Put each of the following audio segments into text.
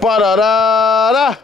Pararara!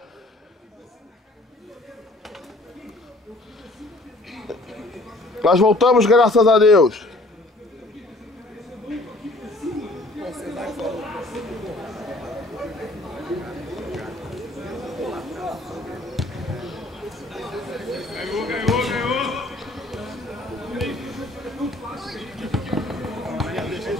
Nós voltamos, graças a Deus.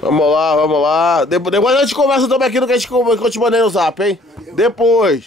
Vamos lá, vamos lá. Depois, depois a gente conversa também aquilo que, a gente, mandei no zap, hein? Depois.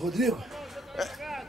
Rodrigo?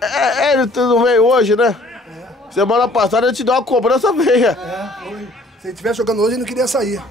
É, é, ele não veio hoje, né? É. Semana passada ele te deu uma cobrança veia. É, foi. Se ele estivesse jogando hoje, ele não queria sair.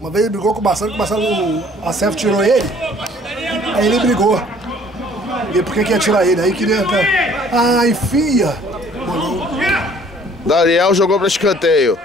Uma vez ele brigou com o Bassano, que o Bassano, a CEF tirou ele. Aí ele brigou. E por que ia tirar ele? Aí queria. Ai, fia! Daniel jogou pra escanteio.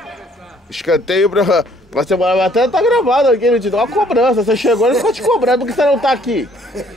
Escanteio pra. Pra semana até tá gravado aqui, ele te deu uma cobrança. Você chegou e ficou te cobrando. Por que você não tá aqui?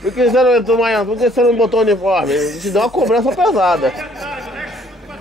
Por que você não entrou amanhã? Por que você não botou o uniforme? Ele te deu uma cobrança pesada.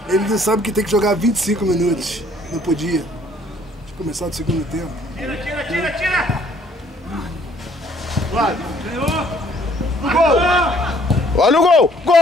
Ele não sabe que tem que jogar 25 minutos. Não podia. Tinha começar o segundo tempo. Tira, tira, tira, tira! Vai! Ganhou! Gol! Olha o gol! Gol!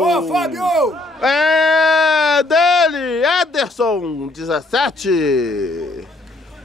Ô, Fábio! É dele, Ederson, 17.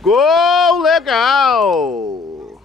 Gol legal.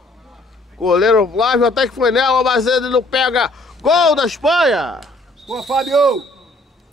Goleiro Flávio até que foi nela, mas ele não pega. Gol da Espanha. Boa, Fábio.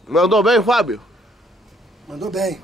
Mandou bem, Fábio? Mandou bem.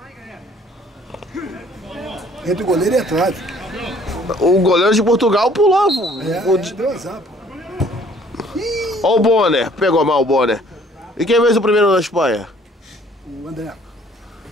Entre o goleiro e a trave. O goleiro de Portugal pulou. É, o... é, azar, Olha o Bonner, pegou mal o Bonner. E quem fez o primeiro da Espanha? O André.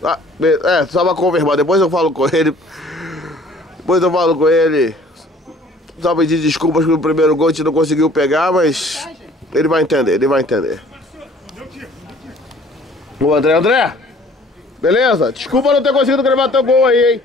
Ah, é, só pra confirmar, depois eu falo com ele. Depois eu falo com ele. Só pedir desculpas pelo primeiro gol a gente não conseguiu pegar, mas ele vai entender, ele vai entender. O André, André! Beleza? Desculpa não ter conseguido gravar teu gol aí, hein?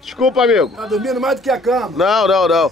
Desculpa, amigo. Tá dormindo mais do que a cama. Não, não, não.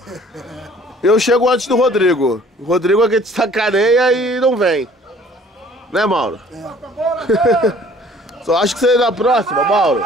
Eu chego antes do Rodrigo. O Rodrigo é que te sacaneia e não vem. Né, Mauro? É. Só acho que você é na próxima, Mauro.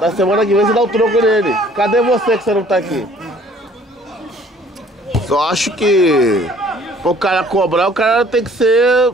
Na semana que vem você dá o um troco nele. Cadê você que você não tá aqui? Só acho que o cara cobrar, o cara tem que ser.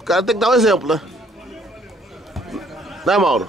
O cara tem que dar um exemplo, né? Né, Mauro?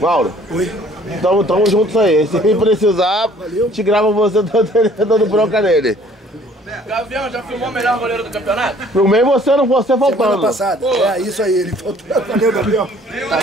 Mauro? Oi. Tamo, tamo juntos aí. Se precisar, Valeu. te grava você dando bronca nele. Gavião, já filmou o melhor goleiro do campeonato? Filmei você, não você faltando. Semana passada. Pô. É, isso aí, ele faltou. Valeu, Gabriel. Tá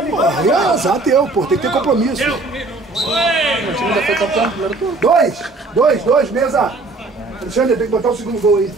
vindo, É, exato, eu, pô. Tem que ter compromisso. Dois, dois, dois, mesa. Alexandre, tem que botar o segundo gol aí.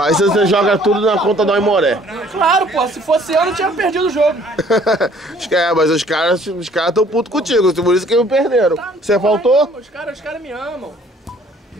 Aí você joga tudo na conta do Aimoré. Claro, pô. Se fosse eu, não tinha perdido o jogo. é, mas os caras os caras estão putos contigo. Por isso que me perderam. Tá, você faltou? Os caras os cara me amam.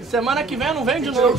Semana que vem eu não venho de novo.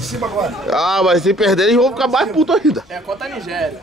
Ah, mas se perder eles vão ficar mais putos ainda. É contra a Nigéria.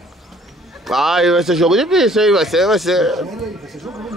Ah, vai ser jogo difícil, hein? Vai ser, vai ser. Eu não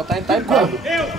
estar em Taipava.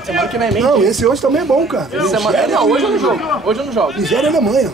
Semana que vem mesmo. Não, esse hoje também é bom, cara. Semana... Não, hoje eu não jogo. Hoje eu não jogo. Nigéria e Alemanha.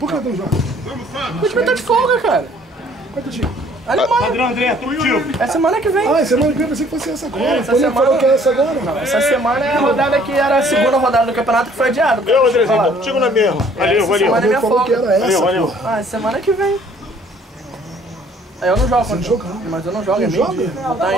Por que eu não jogo? O time tá de folga, cara. Quanto time? Alemanha. Padrão André, tu tio. É semana que vem. Ah, semana que vem pensei que fosse essa agora. Essa semana... falou que é essa agora? Não, essa semana é a rodada que era a segunda rodada do campeonato que foi adiado. Eu, Andrezinho, tô contigo na mesma. Valeu, valeu. Semana é minha folga. era essa, Valeu, valeu. Ah, é semana que vem. Aí eu não jogo, Você não joga, não? mas eu não jogo, é Não meio joga? dia.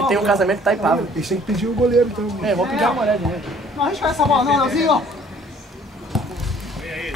Tá, tem um casamento que tá em Pava. Eles têm que pedir o goleiro, então. É, vou pedir uma mulher de novo. Não arrisca essa bola não, Leozinho.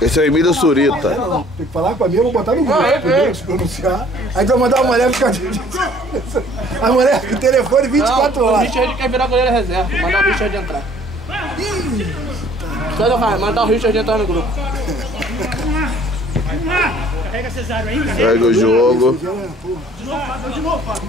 Esse é o Emílio Surita. Não, tem que falar pra mim, eu vou botar no grupo Ah, é, é. se pronunciar. Aí tu vai mandar a mulher ficar de... A mulher com telefone 24 não, O horas. Richard quer virar goleiro reserva. Mandar o Richard entrar. Só falar, mandar o Richard entrar no grupo. Segue o jogo.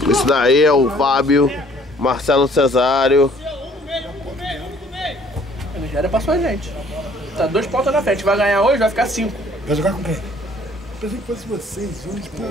Esse daí é o Fábio, Marcelo Cesário. A Nigéria passou a gente. Tá dois pontos na frente. Vai ganhar hoje, vai ficar cinco. Vai jogar com quem? Pensei que fosse vocês, hoje, porra.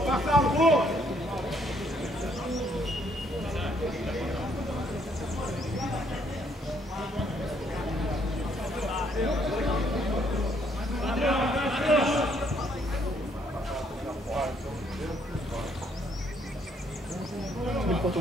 O time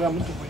é muito ruim.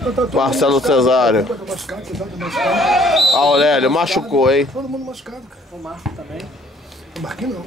Então, tá Marcelo Cesário. tá machucado. Aurélio, machucou, hein? Todo mundo machucado, cara. O Márcio também. O Marquinhos não.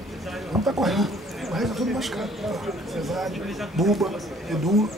Não tá correndo. O resto tá tudo machucado. Cesário, Buba, Edu,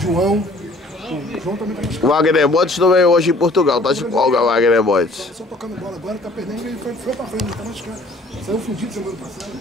João. O João também tá machucado. Wagner Montes também hoje em Portugal. Tá de folga, Wagner Montes. Só tocando bola agora, tá perdendo, ele foi, foi pra frente, ele tá machucado. Saiu fundido semana passada.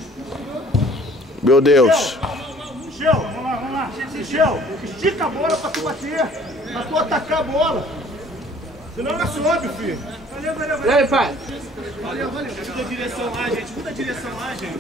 Meu Deus. Michel, vamos lá, vamos lá. Michel, estica a bola pra tu bater. Pra tu atacar a bola. Senão ela sobe, filho. Valeu, valeu, valeu. E aí, pai? Muda a direção lá, gente. Muda a direção lá, gente.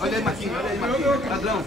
Olha aí, Marquinhos, olha aí, Marquinhos. Ladrão.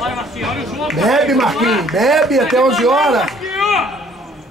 Olha, Marquinhos, olha o jogo. Bebe, Marquinhos, bebe até 11 horas.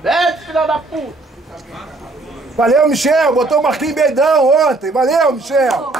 Bebe, filha da puta! Valeu, Michel, botou o Marquinhos beidão ontem. Valeu, Michel.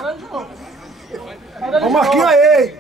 Olha o Marquinhos aí.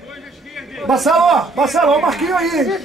Marcelo, ó, Marcelo, olha o Marquinhos aí.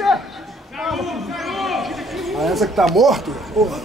Ah, essa que tá morto? Porra,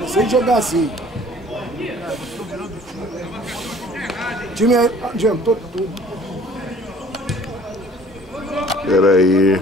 não sei jogar assim. O time adiantou tudo. Peraí.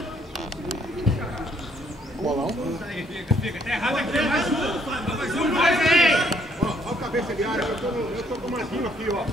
Olha a cabeça de área, eu tô, eu tô com o Marquinhos aqui, ó.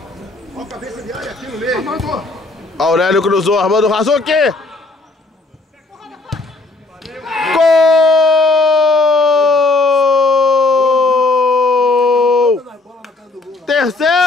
Olha a cabeça de área aqui no meio. Aurélio cruzou, Armando Razuki. Gol! Terceiro!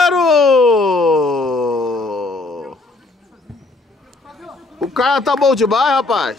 O cara tá bom demais, rapaz.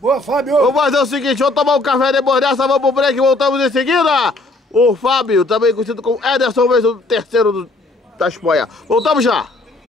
Boa, Fábio. Vamos fazer o seguinte, vamos tomar um café depois dessa, vamos pro break voltamos em seguida. O Fábio, também conhecido como Ederson, fez o terceiro do, da Espanha. Voltamos já.